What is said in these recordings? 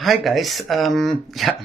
Hi guys, um, yeah,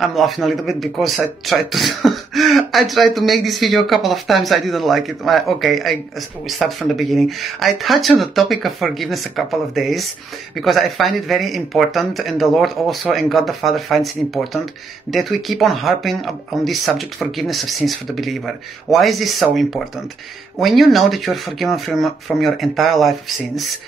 I'm laughing a little bit because I tried to, I tried to make this video a couple of times, I didn't like it. I, okay, I we start from the beginning. I touched on the topic of forgiveness a couple of days because I find it very important and the Lord also and God the Father finds it important that we keep on harping on this subject, forgiveness of sins for the believer. Why is this so important? When you know that you're forgiven from, from your entire life of sins,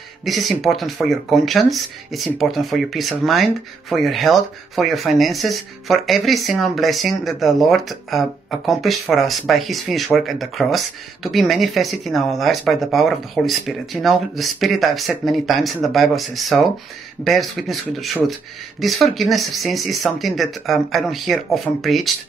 this is important for your conscience, it's important for your peace of mind, for your health, for your finances, for every single blessing that the Lord uh, accomplished for us by His finished work at the cross to be manifested in our lives by the power of the Holy Spirit. You know, the Spirit I've said many times and the Bible says so, bears witness with the truth. This forgiveness of sins is something that um, I don't hear often preached.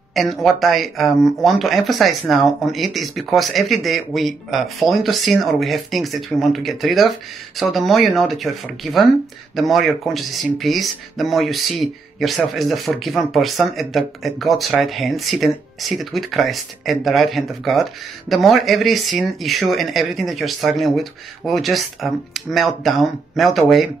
And what I um, want to emphasize now on it is because every day we uh, fall into sin or we have things that we want to get rid of. So the more you know that you're forgiven, the more your conscience is in peace, the more you see yourself as the forgiven person at the at God's right hand, seated seated with Christ at the right hand of God, the more every sin issue and everything that you're struggling with will just um, melt down, melt away,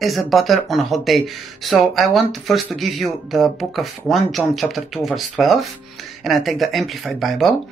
as a butter on a hot day. So I want first to give you the book of 1 John chapter 2 verse 12 and I take the Amplified Bible.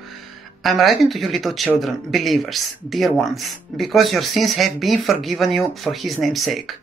I'm writing to you little children, believers, dear ones, because your sins have been forgiven you for his name's sake.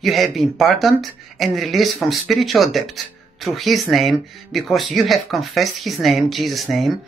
You have been pardoned and released from spiritual debt through his name because you have confessed his name, Jesus' name,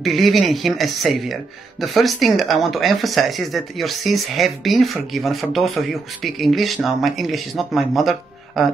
believing in Him as Savior. The first thing that I want to emphasize is that your sins have been forgiven. For those of you who speak English, now my English is not my mother uh,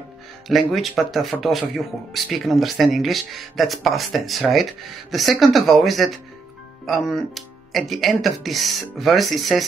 language, but uh, for those of you who speak and understand English, that's past tense, right? The second of all is that um, at the end of this verse it says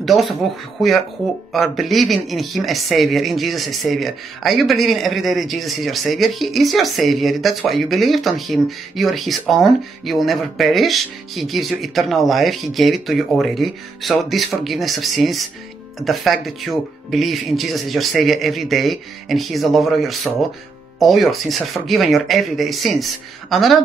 those of who are, who are believing in him as savior in jesus as savior are you believing every day that jesus is your savior? He is your savior. That's why you believed on him. You are his own. You will never perish. He gives you eternal life. He gave it to you already. So this forgiveness of sins the fact that you believe in Jesus as your Savior every day and He's the lover of your soul all your sins are forgiven, your everyday sins. Another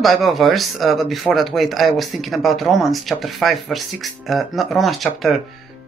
Bible verse, uh, but before that, wait, I was thinking about Romans chapter 5, verse 6, uh, no, Romans chapter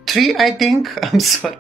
3, I think, I'm sorry,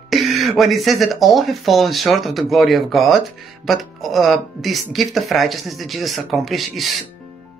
when it says that all have fallen short of the glory of God, but uh, this gift of righteousness that Jesus accomplished is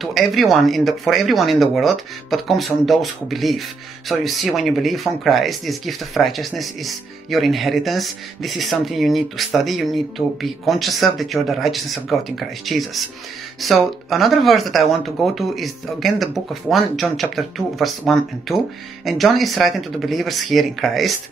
to everyone in the for everyone in the world, but comes on those who believe. So you see, when you believe on Christ, this gift of righteousness is your inheritance. This is something you need to study. You need to be conscious of that you're the righteousness of God in Christ Jesus. So another verse that I want to go to is again the book of 1 John chapter 2 verse 1 and 2. And John is writing to the believers here in Christ.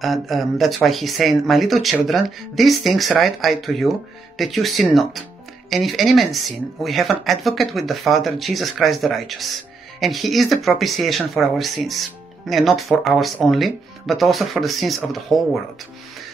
And um, that's why he's saying, My little children, these things write I to you, that you sin not. And if any man sin, we have an advocate with the Father, Jesus Christ the righteous. And he is the propitiation for our sins. And not for ours only, but also for the sins of the whole world.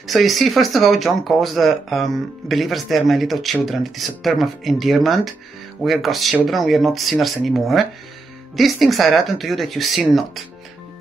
So you see, first of all, John calls the um, believers there my little children. It is a term of endearment. We are God's children. We are not sinners anymore. These things I write unto you that you sin not.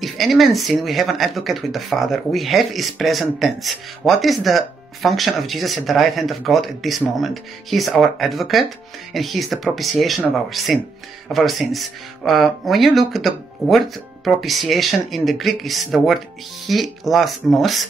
If any man sin, we have an advocate with the Father. We have is present tense. What is the function of Jesus at the right hand of God at this moment. He is our advocate and he is the propitiation of our sin, of our sins. Uh, when you look at the word propitiation in the Greek is the word he hilasmos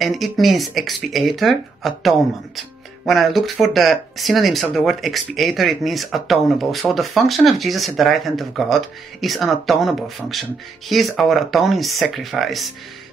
and it means expiator, atonement. When I looked for the synonyms of the word expiator, it means atonable. So the function of Jesus at the right hand of God is an atonable function. He is our atoning sacrifice.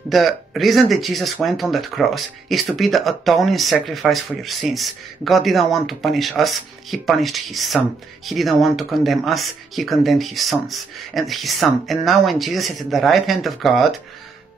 The reason that Jesus went on that cross is to be the atoning sacrifice for your sins. God didn't want to punish us, He punished His Son. He didn't want to condemn us, He condemned His sons and His Son. And now when Jesus is at the right hand of God,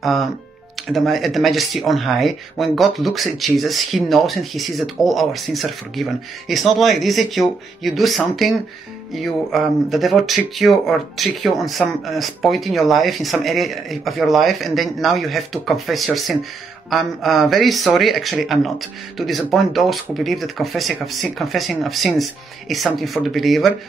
um, at the, at the majesty on high, when God looks at Jesus, He knows and He sees that all our sins are forgiven. It's not like this that you, you do something, you, um, the devil tricked you or trick you on some uh, point in your life, in some area of your life, and then now you have to confess your sin. I'm uh, very sorry, actually I'm not, to disappoint those who believe that confessing of, sin, confessing of sins is something for the believer.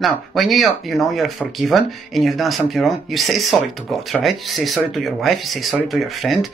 Now, when you, you know you're forgiven and you've done something wrong, you say sorry to God, right? You say sorry to your wife, you say sorry to your friend,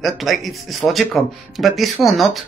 that like it's, it's logical but this will not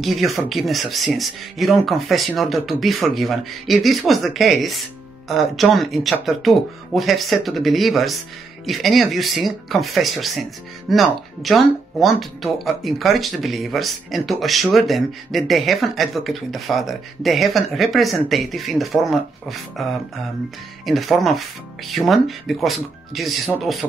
give you forgiveness of sins you don't confess in order to be forgiven if this was the case uh, john in chapter 2 would have said to the believers if any of you sin, confess your sins. No, John wanted to uh, encourage the believers and to assure them that they have an advocate with the Father. They have a representative in the form of uh, um, in the form of human, because Jesus is not also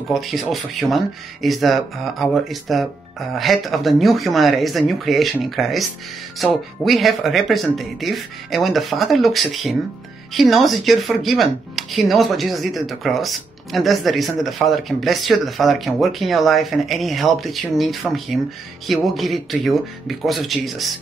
God; he's also human. Is the uh, our is the uh, head of the new human race, the new creation in Christ. So we have a representative, and when the Father looks at him, he knows that you're forgiven. He knows what Jesus did at the cross. And that's the reason that the Father can bless you, that the Father can work in your life, and any help that you need from Him, He will give it to you because of Jesus.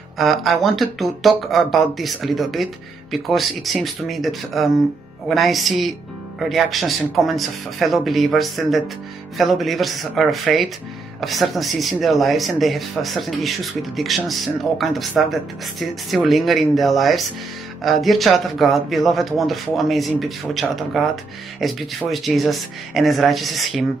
Uh, I wanted to talk about this a little bit because it seems to me that um, when I see reactions and comments of fellow believers, and that fellow believers are afraid of certain sins in their lives, and they have uh, certain issues with addictions and all kind of stuff that st- still linger in their lives. Uh, dear child of God, beloved, wonderful, amazing, beautiful child of God, as beautiful as Jesus and as righteous as Him,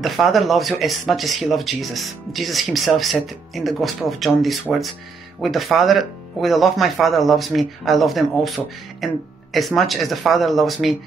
the Father loves you as much as He loved Jesus. Jesus Himself said in the Gospel of John these words, with the Father, with the love my Father loves me, I love them also. And as much as the Father loves me,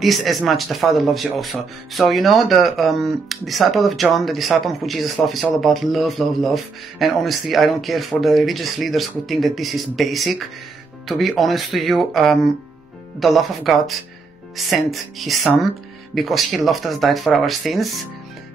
this as much the Father loves you also. So you know the um, disciple of John, the disciple who Jesus loved, is all about love, love, love. And honestly, I don't care for the religious leaders who think that this is basic to be honest to you, um, the love of God sent His Son because He loved us, died for our sins.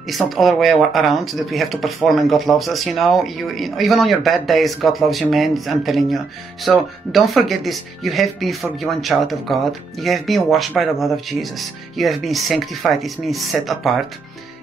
It's not other way around that we have to perform and God loves us. You know, you, you know, even on your bad days, God loves you, man. I'm telling you. So don't forget this. You have been forgiven, child of God. You have been washed by the blood of Jesus. You have been sanctified. It means set apart.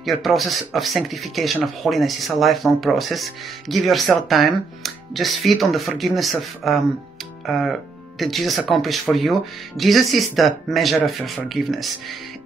Your process of sanctification of holiness is a lifelong process. Give yourself time. Just feed on the forgiveness of um, uh, that Jesus accomplished for you, Jesus is the measure of your forgiveness.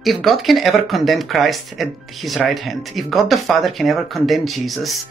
If God can ever condemn Christ at his right hand, if God the Father can ever condemn Jesus,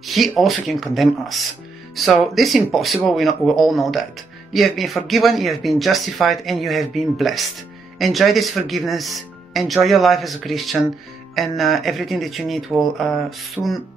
he also can condemn us. So this is impossible, we, know, we all know that. You have been forgiven, you have been justified, and you have been blessed. Enjoy this forgiveness, enjoy your life as a Christian, and uh, everything that you need will uh, soon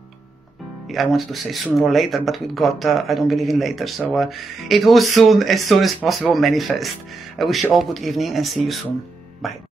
I wanted to say sooner or later, but with God, uh, I don't believe in later. So uh, it will soon, as soon as possible, manifest. I wish you all good evening and see you soon. Bye.